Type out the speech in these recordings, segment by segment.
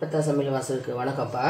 பத்தா சமையல் வாசலுக்கு வணக்கம்ப்பா.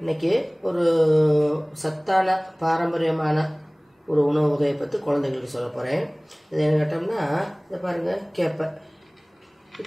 இன்னைக்கு ஒரு சத்தான பாரம்பரியமான ஒரு உணவு வகையை பற்றி குழந்தைங்களுக்கு சொல்ல போகிறேன் இது என்ன கேட்டோம்னா இதை பாருங்கள் கேப்பை.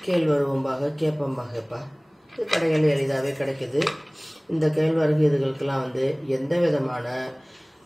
கேழ்வரகும்பாக கேப்பம்பாகப்பா. இது கடைகளில் எளிதாகவே கிடைக்குது. இந்த கேழ்வரகு இதுகளுக்கெல்லாம் வந்து எந்த விதமான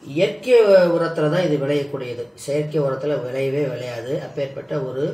இயற்கை உரத்தில் தான் இது விளையக்கூடியது. செயற்கை உரத்தில் விளையவே விளையாது. அப்பேற்பட்ட ஒரு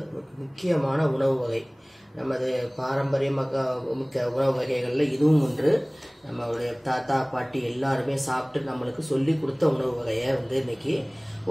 முக்கியமான உணவு வகை. நமது பாரம்பரியமாக மிக்க உணவு வகைகளில் இதுவும் ஒன்று. நம்மளுடைய தாத்தா பாட்டி எல்லாருமே சாப்பிட்டு நம்மளுக்கு சொல்லி கொடுத்த உணவு வகையை வந்து இன்னைக்கு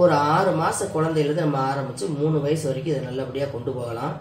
ஒரு ஆறு மாத குழந்தையிலேருந்து நம்ம ஆரம்பித்து மூணு வயசு வரைக்கும் இதை நல்லபடியாக கொண்டு போகலாம்.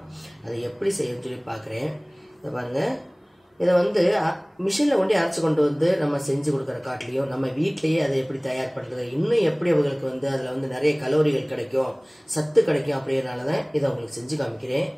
அதை எப்படி செய்யணும்னு சொல்லி பார்க்குறேன். இதை பாருங்கள் இதை வந்து மிஷினில் கொண்டு அரைச்சி கொண்டு வந்து நம்ம செஞ்சு கொடுக்குற காட்டிலையும் நம்ம வீட்டிலேயே அதை எப்படி தயார் பண்ணுறது இன்னும் எப்படி அவங்களுக்கு வந்து அதில் வந்து நிறைய கலோரிகள் கிடைக்கும் சத்து கிடைக்கும் அப்படிங்கிறனால தான் இதை அவங்களுக்கு செஞ்சு காமிக்கிறேன்.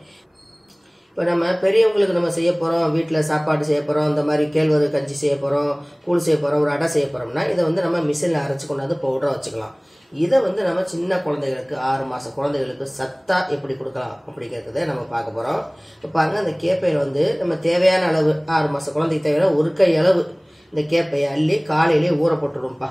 இப்போ நம்ம பெரியவங்களுக்கு நம்ம செய்ய போகிறோம் வீட்டில் சாப்பாடு செய்ய போகிறோம் இந்த மாதிரி கேழ்வரகு கஞ்சி செய்ய போகிறோம் கூழ் செய்ய போகிறோம் ஒரு அடை செய்ய போகிறோம்னா இதை வந்து நம்ம மிஷினில் அரைச்சி கொண்டாந்து பவுடராக வச்சுக்கலாம். இதை வந்து நம்ம சின்ன குழந்தைகளுக்கு ஆறு மாத குழந்தைகளுக்கு சத்தாக எப்படி கொடுக்கலாம் அப்படிங்கிறத நம்ம பார்க்க போகிறோம் இப்போ பாருங்கள் அந்த கேப்பையில் வந்து நம்ம தேவையான அளவு ஆறு மாத குழந்தைக்கு தேவையான ஒரு கை அளவு இந்த கேப்பையை அள்ளி காலையிலேயே ஊற போட்டுடும்ப்பா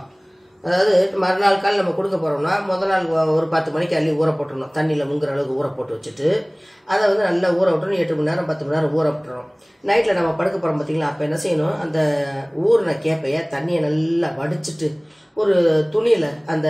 அதாவது மறுநாள் கால் நம்ம கொடுக்க போகிறோம்னா முதல் நாள் ஒரு பத்து மணிக்கு அள்ளி ஊற போட்டுடணும் தண்ணியில் முங்குற அளவுக்கு ஊற போட்டு வச்சுட்டு அதை வந்து நல்லா ஊற விட்டுணும் எட்டு மணி நேரம் பத்து மணி நேரம் ஊற விட்டுறோம் நைட்டில் நம்ம படுக்க போகிறோம் பார்த்தீங்களா அப்போ என்ன செய்யணும்? அந்த ஊறின கேப்பையை தண்ணியை நல்லா வடிச்சிட்டு ஒரு துணியில் அந்த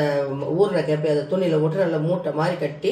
ஊறின கேப்பையை அந்த துணியில் விட்டு நல்லா மூட்டை மாதிரி கட்டி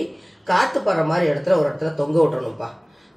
காற்று படுற மாதிரி இடத்துல ஒரு இடத்துல தொங்க விட்டுறணும்ப்பா.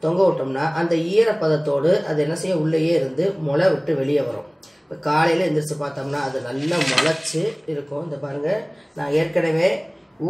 தொங்க விட்டோம்னா அந்த ஈரப்பதத்தோடு அது என்ன செய்யும்? உள்ளேயே இருந்து முளை விட்டு வெளியே வரும். இப்போ காலையில் எந்திரிச்சு பார்த்தோம்னா அது நல்லா முளைச்சி இருக்கும். இந்த பாருங்கள் நான் ஏற்கனவே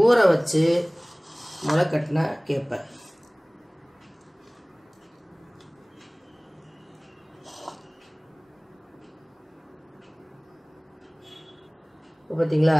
ஊற வச்சு முளை கட்டினா கேட்பேன். இப்போ பார்த்தீங்களா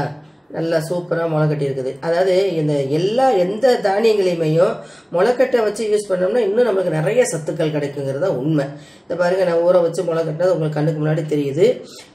நல்லா சூப்பராக முளைக்கட்டி இருக்குது. அதாவது இந்த எல்லா எந்த தானியங்களையுமையும் முளைக்கட்டை வச்சு யூஸ் பண்ணோம்னா இன்னும் நமக்கு நிறைய சத்துக்கள் கிடைக்குங்கிறது தான் உண்மை. இதை பாருங்கள் நான் ஊற வச்சு முளைக்கட்டினது உங்களுக்கு கண்ணுக்கு முன்னாடி தெரியுது.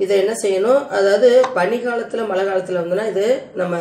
இதை என்ன செய்யணும்? அதாவது பனி காலத்தில் மழை காலத்தில் வந்துன்னா இது நம்ம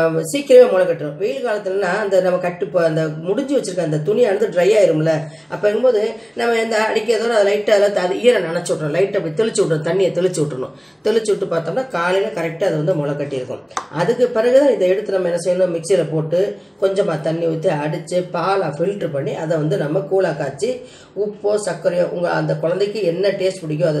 சீக்கிரமே முளை வெயில் காலத்துலனா அந்த நம்ம கட்டுப்போ அந்த முடிஞ்சு வச்சுருக்க அந்த துணியானது ட்ரை ஆயிரும்ல. அப்போ இருக்கும்போது நம்ம இந்த அடிக்கிறதோட அதை லைட்டாக அதில் அது ஈரை நினச்சி விட்றோம் லைட்டை அப்படி தெளிச்சு விட்றோம் தண்ணியை தெளிச்சு விட்றணும் தெளிச்சு விட்டு பார்த்தோம்னா காலையில் கரெக்டாக அது வந்து முளை இருக்கும் அதுக்கு பிறகு தான் இதை எடுத்து நம்ம என்ன செய்யணும்? மிக்சியில் போட்டு கொஞ்சமாக தண்ணி ஊற்றி அடித்து பாலை ஃபில்ட்ரு பண்ணி அதை வந்து நம்ம கூழாக காய்ச்சி உப்போ சர்க்கரையோ உங்கள் அந்த குழந்தைக்கு என்ன டேஸ்ட் பிடிக்கோ அதை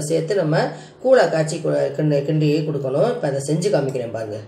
சேர்த்து நம்ம கூழாக காய்ச்சி கு- கிண்டி கொடுக்கணும். இப்போ அதை செஞ்சு காமிக்கிறேன் பாருங்க.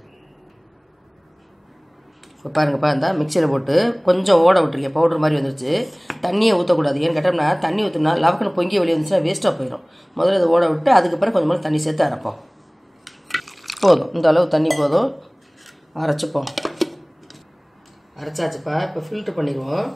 இப்போ பாருங்கப்பா இந்த மிக்சியில் போட்டு கொஞ்சம் ஓட விட்டுருக்கேன். பவுடர் மாதிரி வந்துருச்சு. தண்ணியை ஊற்றக்கூடாது ஏன்னு கேட்டோம்னா தண்ணி ஊற்றினா லவக்குன்னு பொங்கி வெளியே வந்துச்சுன்னா வேஸ்ட்டாக போயிடும் முதல்ல இதை ஓட விட்டு அதுக்கு பிறகு கொஞ்சம் தண்ணி சேர்த்து அரைப்போம். போதும். இந்த அளவு தண்ணி போதும். அரைச்சிப்போம் அரைச்சாச்சுப்பா. இப்போ ஃபில்ட்ரு பண்ணிக்குவோம்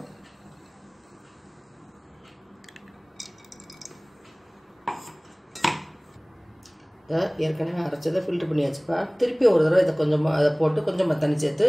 இதை ஏற்கனவே அரைச்சதை ஃபில்ட்ரு பண்ணியாச்சுப்பா. திருப்பி ஒரு தடவை இதை கொஞ்சமாக அதை போட்டு கொஞ்சமாக தண்ணி சேர்த்து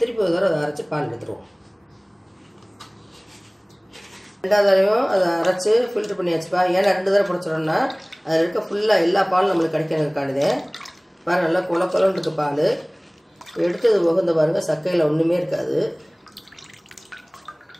திருப்பி ஒரு தடவை அதை அரைச்சி பால் எடுத்துருவோம் ரெண்டாவது தடவையும் அதை அரைச்சி ஃபில்ட்ரு பண்ணியாச்சுப்பா. ஏன்னா ரெண்டு தடவை பிடிச்சிடோன்னா அதில் இருக்க ஃபுல்லாக எல்லா பாலும் நம்மளுக்கு கிடைக்கிறதுக்கானதே. பாரு நல்லா குல குலன்னு இருக்கு பால். எடுத்தது உகந்த பாருங்க சக்கையில் ஒன்றுமே இருக்காது.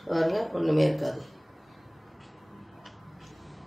பாருங்கள் ஒன்றுமே இருக்காது.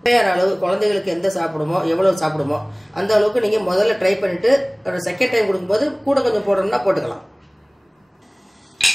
பேர் அளவு குழந்தைகளுக்கு எந்த சாப்பிடுமோ எவ்வளோ சாப்பிடுமோ அந்த அளவுக்கு நீங்கள் முதல்ல ட்ரை பண்ணிவிட்டு ஒரு செகண்ட் டைம் கொடுக்கும்போது கூட கொஞ்சம் போடணும்னா போட்டுக்கலாம்.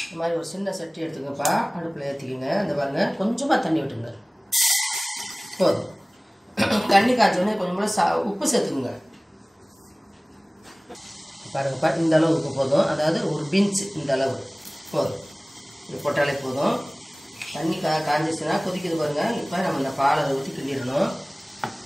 இந்த மாதிரி ஒரு சின்ன சட்டி எடுத்துக்கப்பா அடுப்பில் ஏற்றிக்கோங்க இந்த பாருங்கள் கொஞ்சமாக தண்ணி விட்டுங்க போதும். தண்ணி காய்ச்சோடனே கொஞ்சம் கூட சா உப்பு சேர்த்துக்குங்க. பாருங்கப்பா இந்த அளவுக்கு போதும். அதாவது ஒரு பிஞ்ச் இந்த அளவு. போதும். இது போட்டாலே போதும். தண்ணி கா காஞ்சிச்சுன்னா கொதிக்குது பாருங்க. இப்போ நம்ம இந்த பாலை அதை ஊற்றி கிண்டிடணும்.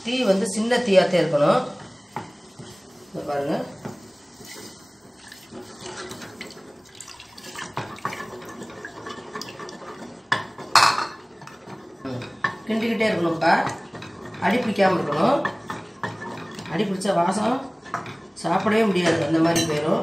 தீ வந்து சின்ன தீயாகத்தே இருக்கணும். இப்போ பாருங்க. ம். கிண்டிக்கிட்டே இருக்கணும்ப்பா. அடி பிடிக்காமல் இருக்கணும். அடி பிடிச்ச வாசம் சாப்பிடவே முடியாது. அந்த மாதிரி போயிடும்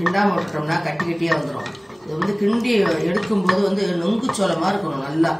கிண்டாமல் விட்டுட்டோம்னா கட்டி கட்டியாக வந்துடும் இது வந்து கிண்டி எடுக்கும்போது வந்து நொங்கு சோளமாக இருக்கணும் நல்லா.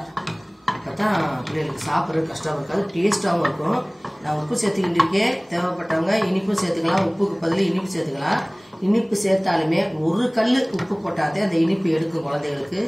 அப்போ தான் பிள்ளைகளுக்கு சாப்பிட்றது கஷ்டம் இருக்காது டேஸ்ட்டாகவும் இருக்கும். நான் உப்பு சேர்த்துக்கிட்டு இருக்கேன் தேவைப்பட்டவங்க இனிப்பும் சேர்த்துக்கலாம். உப்புக்கு பதில் இனிப்பு சேர்த்துக்கலாம். இனிப்பு சேர்த்தாலுமே ஒரு கல் உப்பு போட்டாதே அந்த இனிப்பு எடுக்கும் குழந்தைகளுக்கு.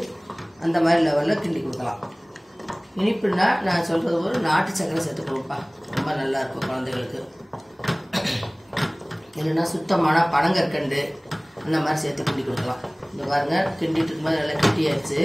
அந்த மாதிரி லெவலில் கிண்டி கொடுக்கலாம். இனிப்புன்னா நான் சொல்கிறது ஒரு நாட்டு சக்கரை சேர்த்து கொடுப்பா. ரொம்ப நல்லா இருக்கும் குழந்தைகளுக்கு. இல்லைன்னா சுத்தமான பனங்கற்கண்டு அந்த மாதிரி சேர்த்து கிண்டி கொடுக்கலாம். இந்த பாருங்க கிண்டிட்டு இருக்கும்போது நல்லா கிண்டியாச்சு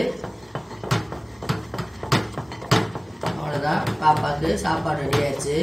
அவ்வளோதான் பாப்பாவுக்கு சாப்பாடு ரெடி ஆயிடுச்சு.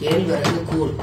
கேழ்வரகு கூழ்.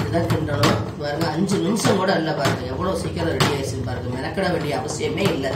இதுதான் கிண்டணும். பாருங்க அஞ்சு நிமிஷம் கூட இல்லை பாருங்க. எவ்வளோ சீக்கிரம் ரெடி ஆயிடுச்சுன்னு பாருங்க. மெனக்கிட வேண்டிய அவசியமே இல்லை.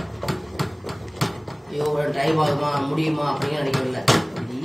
ஐயோ டைம் ஆகுமா முடியுமா அப்படின்னு நினைக்கவில்லை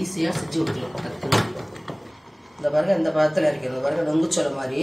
ஈஸியாக செஞ்சு கொடுத்துருவோம் டக்குன்னு. இந்த பாருங்க இந்த பதத்தில் இருக்கிறது இந்த பாருங்க நொங்குச்சோள மாதிரி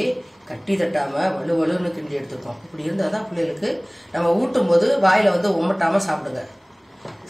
கட்டி தட்டாமல் வலு வலுன்னு கிண்டி எடுத்துக்கோம் இப்படி இருந்தால் தான் பிள்ளைகளுக்கு நம்ம ஊட்டும் போது வாயில் வந்து உமட்டாமல் சாப்பிடுங்க.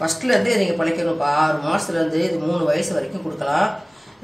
ஃபஸ்ட்லேருந்தே நீங்கள் பழைக்கணும்ப்பா. ஆறு மாதத்துலேருந்து இது மூணு வயசு வரைக்கும் கொடுக்கலாம்.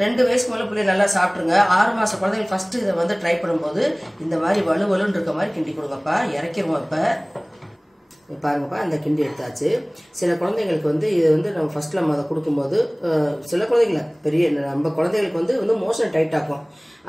ரெண்டு வயசுக்கு மேலே பிள்ளை நல்லா சாப்பிட்ருங்க ஆறு மாதம் குழந்தைகள் ஃபஸ்ட்டு இதை வந்து ட்ரை பண்ணும்போது இந்த மாதிரி வலு வலுன்னு இருக்க மாதிரி கிண்டி கொடுங்கப்பா. இறக்கிடுவோம் இப்போ. பாருங்கப்பா அந்த கிண்டி எடுத்தாச்சு. சில குழந்தைங்களுக்கு வந்து இது வந்து நம்ம ஃபர்ஸ்ட் நம்ம அதை கொடுக்கும்போது சில குழந்தைங்கள பெரிய நம்ம குழந்தைங்களுக்கு வந்து வந்து மோஷன் டைட் ஆகும்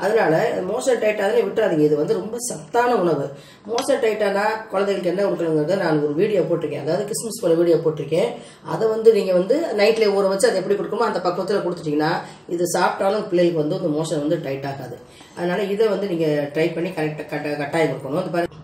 அதனால மோஷன் டைட் ஆகவே விட்டுறாதீங்க. இது வந்து ரொம்ப சத்தான உணவு. மோஷன் டைட்டானா குழந்தைகளுக்கு என்ன கொடுக்கணுங்கிறத நான் ஒரு வீடியோ போட்டிருக்கேன். அதாவது கிறிஸ்மஸ் போல வீடியோ போட்டிருக்கேன். அதை வந்து நீங்கள் வந்து நைட்டில் ஊற வச்சு அதை எப்படி கொடுக்குமோ அந்த பக்குவத்தில் கொடுத்துட்டீங்கன்னா இது சாப்பிட்டாலும் பிள்ளைகளுக்கு வந்து அந்த மோஷன் வந்து டைட் ஆகாது. அதனால இதை வந்து நீங்கள் ட்ரை பண்ணி கரெக்டாக கட்டாயம் கொடுக்கணும். அந்த பாருங்க.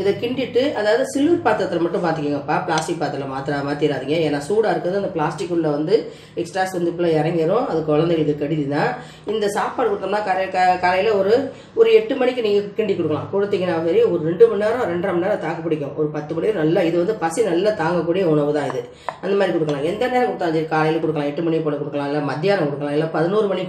இதை கிண்டிட்டு அதாவது சில்வர் பாத்திரத்தில் மட்டும் மாற்றிக்கோங்கப்பா பிளாஸ்டிக் பாத்திரத்தில் மாத்திர மாற்றிடாதீங்க ஏன்னா சூடாக இருக்கிறது அந்த பிளாஸ்டிக் உள்ள வந்து எக்ஸ்ட்ராஸ் வந்து இப்பெல்லாம் இறங்கிரும். அது குழந்தைகளுக்கு கடிதி தான் இந்த சாப்பாடு கொடுத்தோம்னா கரை க காலையில் ஒரு ஒரு எட்டு மணிக்கு நீங்கள் கிண்டி கொடுக்கலாம். கொடுத்தீங்கன்னா சரி ஒரு ரெண்டு மணி நேரம் ரெண்டரை மணி நேரம் தாக்கு பிடிக்கும். ஒரு பத்து மணி நேரம் நல்லா இது வந்து பசி நல்லா தாங்கக்கூடிய உணவு தான் இது. அந்த மாதிரி கொடுக்கலாம். எந்த நேரம் கொடுத்தாலும் சரி காலையில் கொடுக்கலாம் எட்டு மணி போல கொடுக்கலாம் இல்லை மத்தியானம் கொடுக்கலாம் இல்லை பதினோரு மணி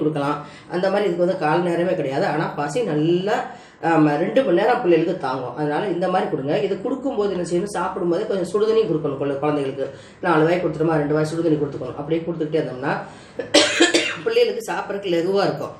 கொடுக்கலாம். அந்த மாதிரி இதுக்கு வந்து கால நேரமே கிடையாது. ஆனால் பசி நல்லா ரெண்டு மணி நேரம் பிள்ளைகளுக்கு தாங்கும். அதனால இந்த மாதிரி கொடுங்க. இது கொடுக்கும்போது என்ன செய்யணும்? சாப்பிடும்போது கொஞ்சம் சுடுதண்ணி கொடுக்கணும் குழந்தைகளுக்கு. நாலு வாய் கொடுத்துருமா ரெண்டு வாய் சுடுதண்ணி கொடுத்துக்கணும். அப்படியே கொடுத்துக்கிட்டே இருந்தோம்னா பிள்ளைகளுக்கு சாப்பிட்றதுக்கு லெகுவாக இருக்கும்.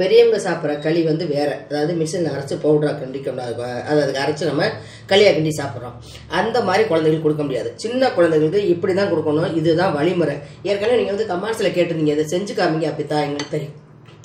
பெரியவங்க சாப்பிட்ற களி வந்து வேற. அதாவது மிஷினில் அரைச்சி பவுடராக கிண்டிக்கணும். அதை அது அதுக்கு அரைச்சி நம்ம களியாக கிண்டி சாப்பிட்றோம். அந்த மாதிரி குழந்தைகளுக்கு கொடுக்க முடியாது. சின்ன குழந்தைகளுக்கு இப்படி தான் கொடுக்கணும். இதுதான் வழிமுறை. ஏற்கனவே நீங்கள் வந்து கமாண்ட்ஸில் கேட்டிருந்தீங்க. இதை செஞ்சு காமிங்க அப்படித்தான் எங்களுக்கு தெரியும்.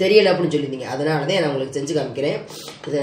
தெரியல அப்படின்னு சொல்லியிருந்தீங்க. அதனால தான் நான் உங்களுக்கு செஞ்சு காமிக்கிறேன். இது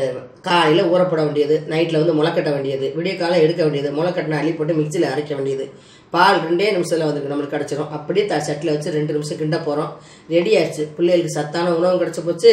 காலையில் ஊறப்பட வேண்டியது நைட்டில் வந்து முளைக்கட்ட வேண்டியது விடிய காலம் எடுக்க வேண்டியது முளைக்கட்டின அள்ளி போட்டு மிக்சியில் அரைக்க வேண்டியது. பால் ரெண்டே நிமிஷத்தில் வந்து நம்மளுக்கு கிடச்சிரும். அப்படியே த சட்டில் வச்சு ரெண்டு நிமிஷம் கிண்ட போகிறோம் ரெடி ஆயிடுச்சு. பிள்ளைகளுக்கு சத்தான உணவும் கிடச்சி போச்சு.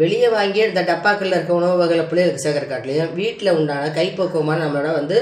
வெளியே வாங்கி இந்த டப்பாக்களில் இருக்க உணவு வகையில் பிள்ளைகளுக்கு சேர்க்கற காட்டிலையும் வீட்டில் உண்டான கைப்பக்குவமான நம்மளோட வந்து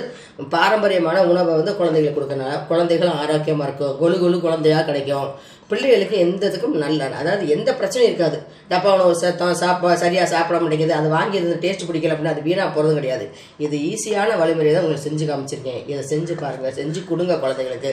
பாரம்பரியமான உணவை வந்து குழந்தைகளுக்கு கொடுக்கறனால குழந்தைகளும் ஆரோக்கியமாக இருக்கும். கொழு கொழு குழந்தையா கிடைக்கும். பிள்ளைகளுக்கு எந்த இதுக்கும் நல்ல அதாவது எந்த பிரச்சனையும் இருக்காது. டப்பா உணவு சத்தம் சாப்பா சரியாக சாப்பிட மாட்டேங்குது. அது வாங்கி இருந்து டேஸ்ட் பிடிக்கல அப்படின்னா அது வீணாக போகிறதும் கிடையாது. இது ஈஸியான வழிமுறை தான் உங்களுக்கு செஞ்சு காமிச்சிருக்கேன். இதை செஞ்சு பாருங்கள் செஞ்சு கொடுங்க குழந்தைங்களுக்கு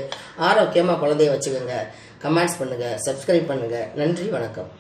ஆரோக்கியமாக குழந்தைய வச்சுக்கோங்க. கமெண்ட்ஸ் பண்ணுங்கள் சப்ஸ்கிரைப் பண்ணுங்கள் நன்றி வணக்கம்.